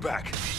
Back.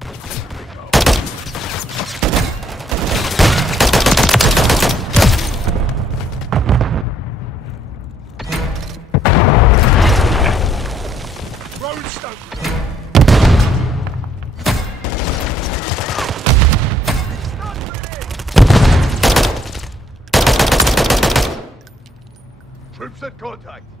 Troops at contact.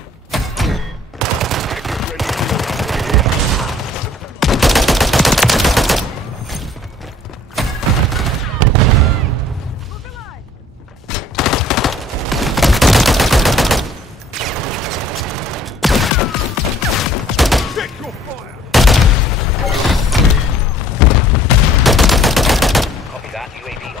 That UAV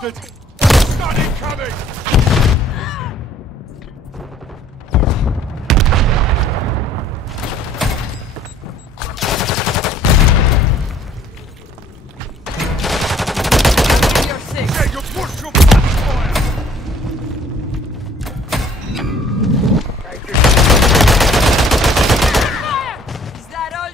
bastard! Stun incoming!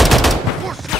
UAV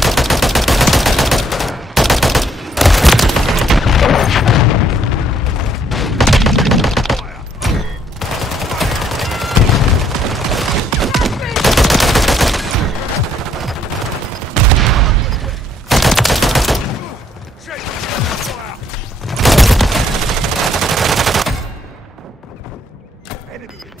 enemy.